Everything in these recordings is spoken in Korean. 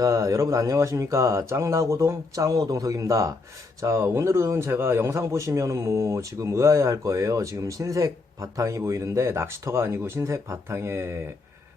자, 여러분 안녕하십니까? 짱나고동 짱오동석입니다. 자, 오늘은 제가 영상 보시면은 뭐 지금 의아해 할 거예요. 지금 흰색 바탕이 보이는데 낚시터가 아니고 흰색 바탕에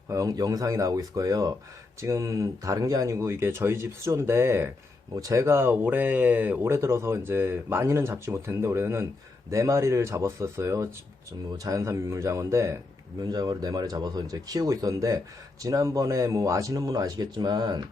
영, 영상이 나오고 있을 거예요. 지금 다른 게 아니고 이게 저희 집 수조인데 뭐 제가 올해 올해 들어서 이제 많이는 잡지 못했는데 올해는 네 마리를 잡았었어요. 좀뭐 자연산 민물장어인데 민물장어를 네 마리 잡아서 이제 키우고 있었는데 지난번에 뭐 아시는 분은 아시겠지만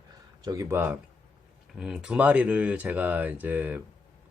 저기 뭐 음, 두 마리를 제가 이제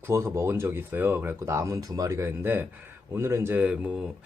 구워서 먹은 적이 있어요. 그래갖고 남은 두 마리가 있는데 오늘은 이제 뭐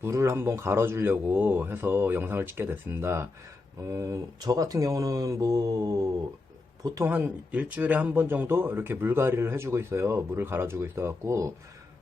물을 한번 갈아주려고 해서 영상을 찍게 됐습니다. 어, 저 같은 경우는 뭐 보통 한 일주일에 한 번 정도 이렇게 물갈이를 해주고 있어요. 물을 갈아주고 있어갖고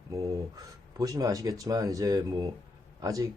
뭐 보시면 아시겠지만 이제 뭐 아직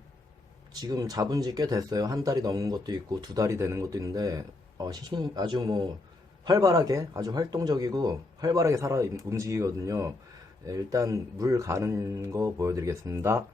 지금 잡은 지 꽤 됐어요. 한 달이 넘은 것도 있고 두 달이 되는 것도 있는데 어, 신- 아주 뭐 활발하게 아주 활동적이고 활발하게 살아 움직이거든요. 예, 일단 물 가는 거 보여드리겠습니다.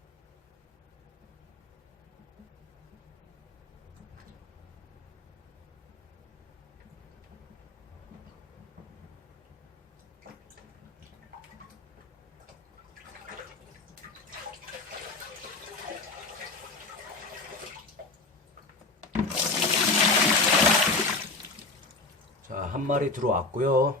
자, 한 마리 들어왔고요.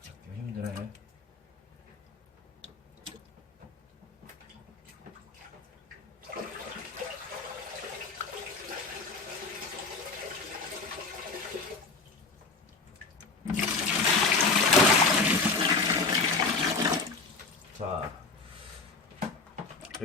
잡기 힘드네. 자,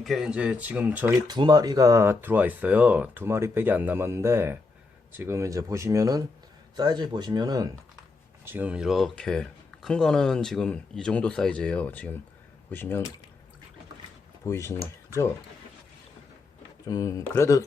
이렇게 이제 지금 저희 두 마리가 들어와 있어요. 두 마리 빼기 안 남았는데 지금 이제 보시면은 사이즈 보시면은 지금 이렇게 큰 거는 지금 이 정도 사이즈예요. 지금 보시면 보이시죠? 좀 그래도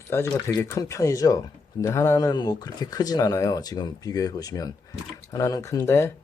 사이즈가 되게 큰 편이죠. 근데 하나는 뭐 그렇게 크진 않아요. 지금 비교해 보시면 하나는 큰데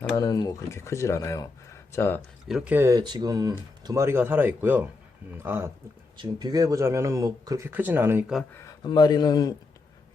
하나는 뭐 그렇게 크질 않아요. 자, 이렇게 지금 두 마리가 살아 있고요. 음, 아, 지금 비교해 보자면은 뭐 그렇게 크진 않으니까 한 마리는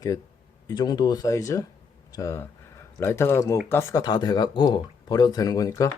이렇게 이 정도 사이즈. 자, 라이터가 뭐 가스가 다 돼갖고 버려도 되는 거니까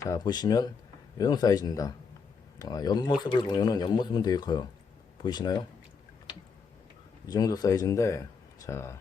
자 보시면 이런 사이즈입니다. 아, 옆모습을 보면은 옆모습은 되게 커요. 보이시나요? 이 정도 사이즈인데 자.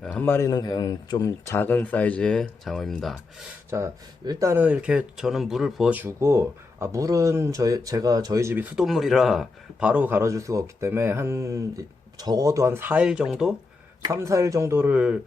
네, 한 마리는 그냥 좀 작은 사이즈의 장어입니다. 자, 일단은 이렇게 저는 물을 부어주고, 아, 물은 저희, 제가 저희 집이 수돗물이라 바로 갈아줄 수가 없기 때문에 한, 적어도 한 4일 정도? 3, 4일 정도를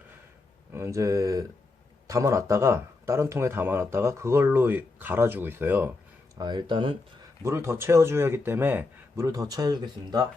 어, 이제 담아놨다가, 다른 통에 담아놨다가 그걸로 이- 갈아주고 있어요. 아, 일단은 물을 더 채워줘야 하기 때문에 물을 더 채워주겠습니다.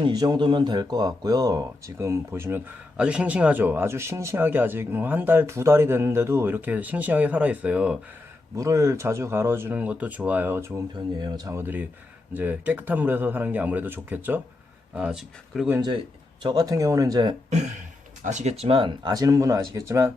자, 물은 이 정도면 될 것 같고요. 지금 보시면 아주 싱싱하죠? 아주 싱싱하게 아직 뭐 한 달, 두 달이 됐는데도 이렇게 싱싱하게 살아있어요. 물을 자주 갈아주는 것도 좋아요. 좋은 편이에요. 장어들이 이제 깨끗한 물에서 사는 게 아무래도 좋겠죠? 아, 지- 그리고 이제 저 같은 경우는 이제 아시겠지만, 아시는 분은 아시겠지만,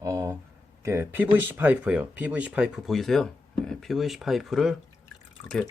어, 이렇게 PVC 파이프예요. PVC 파이프 보이세요? 네, PVC 파이프를 이렇게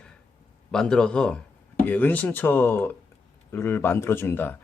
만들어서 이게 은신처 를 만들어줍니다.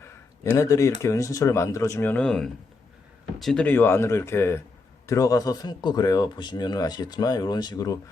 얘네들이 이렇게 은신처를 만들어주면은 지들이 요 안으로 이렇게 들어가서 숨고 그래요. 보시면은 아시겠지만 이런 식으로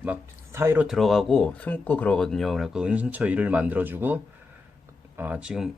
막 사이로 들어가고 숨고 그러거든요. 그래서 은신처 일을 만들어주고 아 지금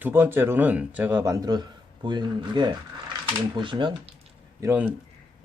두 번째로는 제가 만들어 보이는 게 지금 보시면 이런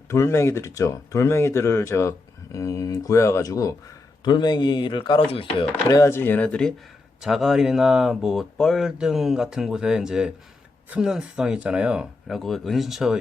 돌멩이들 있죠. 돌멩이들을 제가 음, 구해와가지고 돌멩이를 깔아주고 있어요. 그래야지 얘네들이 자갈이나 뭐 뻘 등 같은 곳에 이제 숨는 습성이 있잖아요. 그래갖고 은신처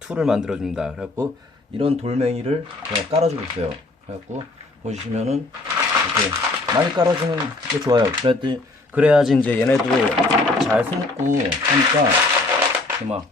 툴을 만들어줍니다. 그래갖고 이런 돌멩이를 제가 깔아주고 있어요. 그래갖고 보시면은 이렇게 많이 깔아주는 게 좋아요. 그래야지, 그래야지 이제 얘네도 잘 숨고 하니까 이렇게 막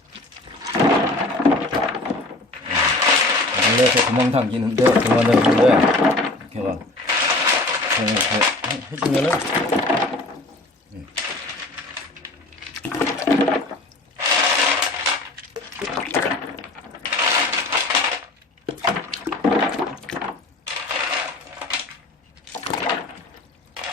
놀래서 도망 당기는데 도망 당기는데 이렇게 막 이렇게 해- 해주면은 음.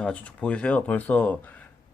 자, 저쪽 보이세요? 벌써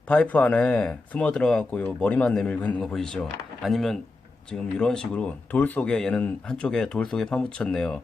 파이프 안에 숨어 들어가고 요 머리만 내밀고 있는 거 보이죠? 아니면 지금 이런 식으로 돌 속에 얘는 한쪽에 돌 속에 파묻혔네요.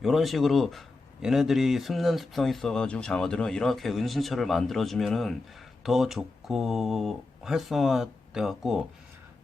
이런 식으로 얘네들이 숨는 습성이 있어가지고 장어들은 이렇게 은신처를 만들어주면은 더 좋고 활성화돼갖고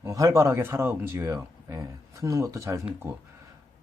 어, 활발하게 살아 움직여요. 예, 숨는 것도 잘 숨고.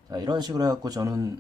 자, 이런 식으로 해갖고 저는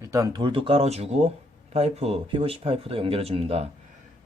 일단 돌도 깔아주고 파이프, PVC 파이프도 연결해 줍니다.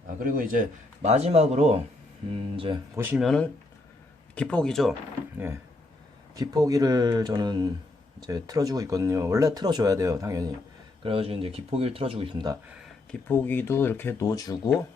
아, 그리고 이제 마지막으로 음, 이제 보시면은 기포기죠. 예. 기포기를 저는 이제 틀어주고 있거든요. 원래 틀어줘야 돼요, 당연히. 그래가지고 이제 기포기를 틀어주고 있습니다. 기포기도 이렇게 놓아주고,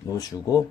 놓아주고,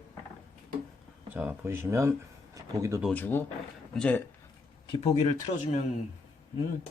자, 보시면 기포기도 놓아주고, 이제 기포기를 틀어주면, 음,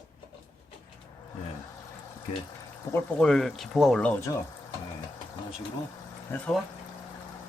예, 이렇게 뽀글뽀글 기포가 올라오죠. 예, 이런 식으로 해서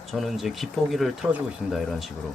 저는 이제 기포기를 틀어주고 있습니다. 이런 식으로.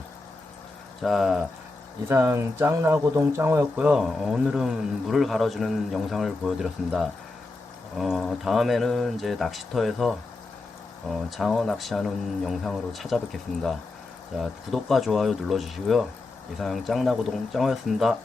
자, 이상 짱나고동 짱호였고요. 어, 오늘은 물을 갈아주는 영상을 보여드렸습니다. 어, 다음에는 이제 낚시터에서 어, 장어 낚시하는 영상으로 찾아뵙겠습니다. 자, 구독과 좋아요 눌러주시고요. 이상 짱나고동 짱호였습니다.